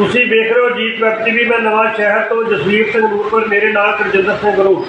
ਤੁਸੀਂ ਵੇਖ ਰਹੇ ਹੋ ਜੀਤ ਵੈਬ ਟੀਵੀ, ਮੈਂ ਨਵਾਂ ਸ਼ਹਿਰ ਤੋਂ ਜਸਵੀਰ ਸਿੰਘ ਨੂਰਪੁਰ ਮੇਰੇ ਨਾਲ ਗੁਰਜਿੰਦਰ ਸਿੰਘ ਗੁਰੂ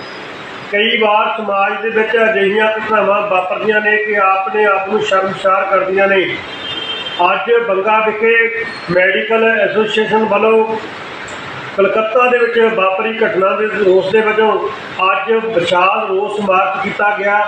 ਕਈ ਵਾਰ ਸਮਾਜ ਦੇ ਵਿੱਚ ਅਜਿਹੀਆਂ ਘਟਨਾਵਾਂ ਵਾਪਰਦੀਆਂ ਨੇ ਕਿ ਆਪਣੇ ਆਪ ਨੂੰ ਸ਼ਰਮਸਾਰ ਕਰਦੀਆਂ ਨੇ। ਅੱਜ ਬੰਗਾ ਵਿਖੇ ਮੈਡੀਕਲ ਐਸੋਸੀਏਸ਼ਨ ਵੱਲੋਂ ਕਲਕੱਤਾ ਦੇ ਵਿੱਚ ਵਾਪਰੀ ਘਟਨਾ ਦੇ ਰੋਸ ਦੇ ਵਜੋਂ ਅੱਜ ਵਿਸ਼ਾਲ ਰੋਸ ਮਾਰਚ ਕੀਤਾ ਗਿਆ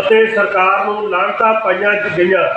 ਅਤੇ ਸਰਕਾਰ ਨੂੰ ਲਾਹਣਤਾਂ ਪਾਈਆਂ ਗਈਆਂ।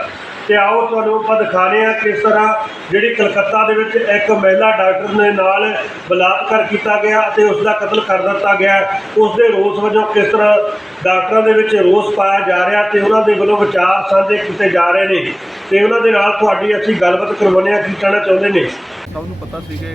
ਤੇ ਆਓ ਤੁਹਾਨੂੰ ਆਪਾਂ ਦਿਖਾਣੇ ਆ ਕਿਸ ਤਰ੍ਹਾਂ ਜਿਹੜੀ ਕਲਕੱਤਾ ਦੇ ਵਿੱਚ ਇੱਕ ਮਹਿਲਾ ਡਾਕਟਰ ਦੇ ਨਾਲ ਬਲਾਤਕਾਰ ਕੀਤਾ ਗਿਆ ਅਤੇ ਉਸ ਦਾ ਕਤਲ ਕਰ ਦਿੱਤਾ ਗਿਆ ਉਸ ਦੇ ਰੋਸ ਵਜੋਂ ਕਿਸ ਤਰ੍ਹਾਂ ਡਾਕਟਰਾਂ ਦੇ ਵਿੱਚ ਰੋਸ ਪਾਇਆ ਜਾ ਰਿਹਾ ਤੇ ਉਹਨਾਂ ਦੇ ਵੱਲੋਂ ਵਿਚਾਰ ਸਾਂਝੇ ਕੀਤੇ ਜਾ ਰਹੇ ਨੇ। ਤੇ ਉਹਨਾਂ ਦੇ ਨਾਲ ਤੁਹਾਡੀ ਅਸੀਂ ਗੱਲਬਾਤ ਕਰਵਾਉਂਦੇ ਆ ਕੀ ਕਹਿਣਾ ਚਾਹੁੰਦੇ ਨੇ? ਸਭ ਨੂੰ ਪਤਾ ਸੀ ਕਿ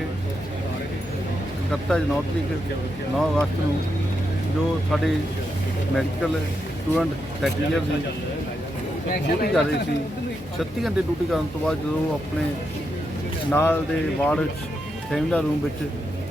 ਕਲਕੱਤਾ 9 ਤਰੀਕ 9 ਅਗਸਤ ਨੂੰ ਜੋ ਸਾਡੇ ਮੈਡੀਕਲ ਸਟੂਡੈਂਟ ਟੈਕਨੀਸ਼ੀਅਨ ਸੀ ਡਿਊਟੀ ਕਰ ਰਹੇ ਸੀ। 36 ਘੰਟੇ ਡਿਊਟੀ ਕਰਨ ਤੋਂ ਬਾਅਦ ਜਦੋਂ ਉਹ ਆਪਣੇ ਨਾਲ ਦੇ ਵਾਰਡ 'ਚ ਸੈਮੀਨਾਰ ਰੂਮ ਵਿੱਚ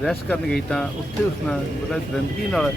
ਰੈਸਟ ਕਰਨ ਗਈ ਤਾਂ ਉੱਥੇ ਉਸ ਨਾਲ ਬੜਾ ਦਰਿੰਦਗੀ ਨਾਲ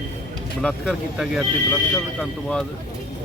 ਬਲਾਤਕਾਰ ਕੀਤਾ ਗਿਆ ਤੇ ਬਲਾਤਕਾਰ ਕਰਨ ਤੋਂ ਬਾਅਦ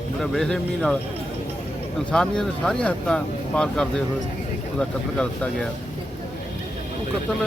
ਜਿਹੜਾ ਬੇਰਹਿਮੀ ਨਾਲ ਇਨਸਾਨੀਅਤ ਦੇ ਸਾਰੀਆਂ ਹੱਦਾਂ ਪਾਰ ਕਰਦੇ ਹੋਏ ਉਹਦਾ ਕਤਲ ਕਰ ਦਿੱਤਾ ਗਿਆ। ਉਹ ਕਤਲ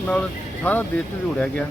ਨਾਲ ਸਾਰਾ ਦੇਸ਼ ਤੇ ਜੋੜਿਆ ਗਿਆ।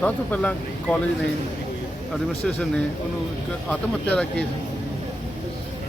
ਸਭ ਤੋਂ ਪਹਿਲਾਂ ਕਾਲਜ ਨੇ ਐਡਮਿਨਿਸਟ੍ਰੇਸ਼ਨ ਨੇ ਉਹਨੂੰ ਇੱਕ ਆਤਮ ਹੱਤਿਆ ਦਾ ਕੇਸ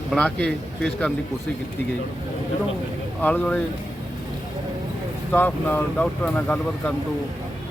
ਬਣਾ ਕੇ ਪੇਸ਼ ਕਰਨ ਦੀ ਕੋਸ਼ਿਸ਼ ਕੀਤੀ ਗਈ। ਜਦੋਂ ਆਲੇ ਦੁਆਲੇ ਸਟਾਫ ਨਾਲ, ਡਾਕਟਰਾਂ ਨਾਲ ਗੱਲਬਾਤ ਕਰਨ ਤੋਂ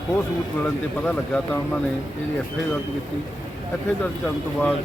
ਹੋਰ ਸਬੂਤ ਮਿਲਣ ਤੇ ਪਤਾ ਲੱਗਾ ਤਾਂ ਉਹਨਾਂ ਨੇ ਇਹਦੀ ਐਫ ਆਈ ਦਰਜ ਕੀਤੀ। ਐਫ ਆਈ ਦਰਜ ਕਰਨ ਤੋਂ ਬਾਅਦ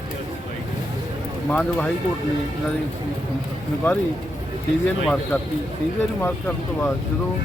ਮਾਨਯੋਗ ਹਾਈ ਕੋਰਟ ਨੇ ਇਹਨਾਂ ਦੀ ਇਨਕੁਆਰੀ ਸੀਬੀਆਈ ਨੂੰ ਮਾਰਕ ਕਰਤੀ। ਸੀਬੀਆਈ ਨੂੰ ਮਾਰਕ ਕਰਨ ਤੋਂ ਬਾਅਦ ਜਦੋਂ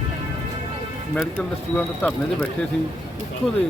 ਮੈਡੀਕਲ ਦੇ ਸਟੂਡੈਂਟ ਧਰਨੇ ਤੇ ਬੈਠੇ ਸੀ, ਉੱਥੋਂ ਦੇ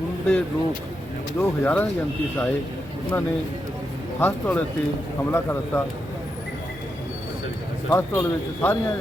ਗੁੰਡੇ ਲੋਕ, ਜੋ ਹਜ਼ਾਰਾਂ ਦੀ ਗਿਣਤੀ 'ਚ ਆਏ, ਉਹਨਾਂ ਨੇ ਹਸਪਤਾਲ ਤੇ ਹਮਲਾ ਕਰ ਦਿੱਤਾ। ਹਸਪਤਾਲ ਵਿੱਚ ਸਾਰੀਆਂ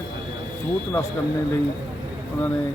ਸਬੂਤ ਨਸ ਕਰਨ ਲਈ ਉਹਨਾਂ ਨੇ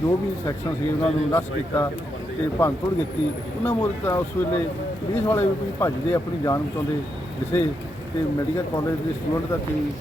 ਜੋ ਵੀ ਸੈਕਸ਼ਨ ਸੀ ਉਹਨਾਂ ਨੂੰ ਨਸ ਕੀਤਾ ਤੇ ਭੰਨਤੋੜ ਕੀਤੀ। ਉਹਨਾਂ ਮੋਰ ਤਾਂ ਉਸ ਵੇਲੇ ਪੁਲਿਸ ਵਾਲੇ ਵੀ ਕੋਈ ਭੱਜਦੇ ਆਪਣੀ ਜਾਨ ਬਚਾਉਂਦੇ ਦਿਸੇ ਤੇ ਮੈਡੀਕਲ ਕਾਲਜ ਦੇ ਸਟੂਡੈਂਟ ਤਾਂ ਕੀ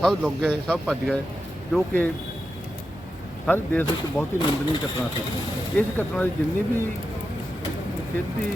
ਸਭ ਲੁੱਕ ਗਏ, ਸਭ ਭੱਜ ਗਏ, ਜੋ ਕਿ ਸਾਰੇ ਦੇਸ਼ ਵਿੱਚ ਬਹੁਤ ਹੀ ਨਿੰਦਨੀ ਘਟਨਾ ਸੀ। ਇਸ ਘਟਨਾ ਦੀ ਜਿੰਨੀ ਵੀ ਸਿੱਧੀ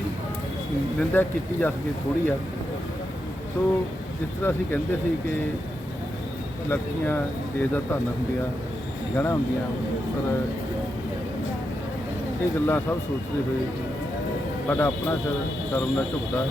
ਨਿੰਦਾ ਕੀਤੀ ਜਾ ਸਕੇ ਥੋੜੀ ਆ। ਸੋ ਜਿਸ ਤਰ੍ਹਾਂ ਅਸੀਂ ਕਹਿੰਦੇ ਸੀ ਕਿ ਲੜਕੀਆਂ ਦੇਸ਼ ਦਾ ਧਨ ਹੁੰਦੀਆਂ, ਗਹਿਣਾ ਹੁੰਦੀਆਂ, ਪਰ ਇਹ ਗੱਲਾਂ ਸਭ ਸੋਚਦੇ ਹੋਏ ਸਾਡਾ ਆਪਣਾ ਸਿਰ ਸ਼ਰਮ ਨਾਲ ਝੁਕਦਾ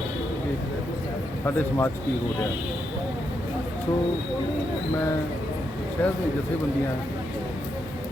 ਕਿ ਸਾਡੇ ਸਮਾਜ 'ਚ ਕੀ ਹੋ ਰਿਹਾ। ਸੋ ਮੈਂ ਸ਼ਹਿਰ ਦੀ ਜਥੇਬੰਦੀਆਂ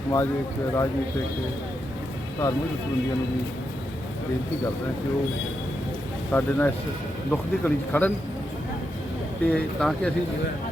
ਸਮਾਜਿਕ ਰਾਜਨੀਤਿਕ, ਧਾਰਮਿਕ ਜਥੇਬੰਦੀਆਂ ਨੂੰ ਵੀ ਬੇਨਤੀ ਕਰਦਾ ਕਿ ਉਹ ਸਾਡੇ ਨਾਲ ਇਸ ਦੁੱਖ ਦੀ ਘੜੀ 'ਚ ਖੜਨ ਤੇ ਤਾਂ ਕਿ ਅਸੀਂ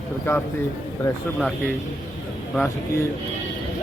ਸਰਕਾਰ ਤੇ ਪ੍ਰੈਸ਼ਰ ਬਣਾ ਕੇ ਬਣਾ ਸਕੀਏ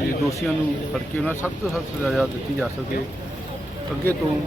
ਕਿ ਦੋਸ਼ੀਆਂ ਨੂੰ ਫੜ ਕੇ ਉਹਨਾਂ ਸਖਤ ਤੋਂ ਸਖਤ ਸਜ਼ਾ ਦਿੱਤੀ ਜਾ ਸਕੇ। ਅੱਗੇ ਤੋਂ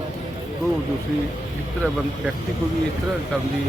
ਕੋਈ ਦੋਸ਼ੀ ਇਸ ਤਰ੍ਹਾਂ ਬੰ- ਵਿਅਕਤੀ ਕੋਈ ਵੀ ਇਸ ਤਰ੍ਹਾਂ ਕਰਨ ਦੀ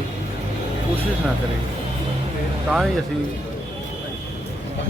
ਕੋਸ਼ਿਸ਼ ਨਾ ਕਰੇ, ਤਾਂ ਹੀ ਅਸੀਂ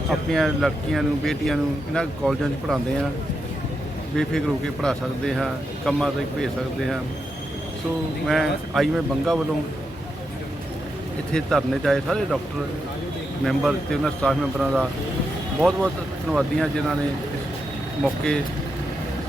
ਆਪਣੀਆਂ ਲੜਕੀਆਂ ਨੂੰ, ਬੇਟੀਆਂ ਨੂੰ ਇਹਨਾਂ ਕਾਲਜਾਂ 'ਚ ਪੜ੍ਹਾਉਂਦੇ ਹਾਂ। ਬੇਫਿਕਰ ਹੋ ਕੇ ਪੜ੍ਹਾ ਸਕਦੇ ਹਾਂ, ਕੰਮਾਂ ਤੇ ਭੇਜ ਸਕਦੇ ਹਾਂ। ਸੋ ਮੈਂ ਆਈ ਮੈਂ ਬੰਗਾ ਵੱਲੋਂ ਇੱਥੇ ਧਰਨੇ 'ਤੇ ਆਏ ਸਾਰੇ ਡਾਕਟਰ, ਮੈਂਬਰ ਤੇ ਉਹਨਾਂ ਸਟਾਫ ਮੈਂਬਰਾਂ ਦਾ ਬਹੁਤ ਬਹੁਤ ਧੰਨਵਾਦੀ ਹਾਂ ਜਿਨ੍ਹਾਂ ਨੇ ਇਸ ਮੌਕੇ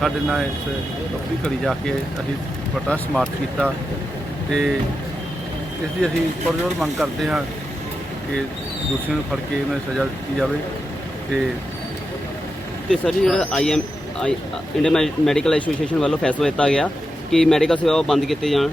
ਸਾਡੇ ਨਾਲ ਇਸ ਆਪਣੀ ਘੜੀ ਜਾ ਕੇ ਅਸੀਂ ਪ੍ਰੋਟੈਸਟ ਮਾਰਚ ਕੀਤਾ ਤੇ ਇਸ ਦੀ ਅਸੀਂ ਪੁਰਜ਼ੋਰ ਮੰਗ ਕਰਦੇ ਹਾਂ ਕਿ ਦੋਸ਼ੀਆਂ ਨੂੰ ਫੜ ਕੇ ਉਹਨਾਂ ਦੀ ਸਜ਼ਾ ਦਿੱਤੀ ਜਾਵੇ ਤੇ ਤੇ ਸਰ ਜੀ ਜਿਹੜਾ ਆਈਐਮ ਇੰਡੀਅਨ ਮੈਡੀਕਲ ਐਸੋਸੀਏਸ਼ਨ ਵੱਲੋਂ ਫੈਸਲਾ ਦਿੱਤਾ ਗਿਆ ਕਿ ਮੈਡੀਕਲ ਸੇਵਾਵਾਂ ਬੰਦ ਕੀਤੇ ਜਾਣ।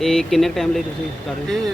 ਇਹ ਕਿੰਨੇ ਟਾਈਮ ਲਈ ਤੁਸੀਂ ਕਰ ਰਹੇ ਹੋ? ਇਹ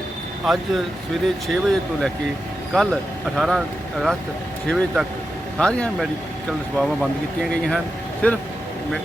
ਅੱਜ ਸਵੇਰੇ 6 ਵਜੇ ਤੋਂ ਲੈ ਕੇ ਕੱਲ 18 ਅਗਸਤ 6 ਵਜੇ ਤੱਕ ਸਾਰੀਆਂ ਮੈਡੀਕਲ ਸੇਵਾਵਾਂ ਬੰਦ ਕੀਤੀਆਂ ਗਈਆਂ ਹਨ। ਸਿਰਫ ਮੈ-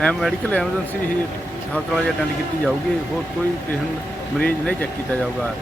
ਐਮ ਮੈਡੀਕਲ ਐਮਰਜੈਂਸੀ ਹੀ ਹਸਪਤਾਲਾਂ 'ਚ ਅਟੈਂਡ ਕੀਤੀ ਜਾਊਗੀ ਹੋਰ ਕੋਈ ਪੇਸ਼ੈਂਟ ਮਰੀਜ਼ ਨਹੀਂ ਚੈੱਕ ਕੀਤਾ ਜਾਊਗਾ।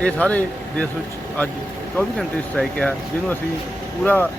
ਇਹ ਸਾਰੇ ਦੇਸ਼ ਵਿੱਚ ਅੱਜ 24 ਘੰਟੇ ਸਟ੍ਰਾਈਕ ਹੈ ਜਿਹਨੂੰ ਅਸੀਂ ਪੂਰਾ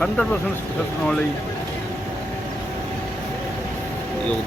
100% ਸਫਲ ਬਣਾਉਣ ਲਈ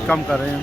ਕੰਮ ਕਰ ਰਹੇ ਹਾਂ।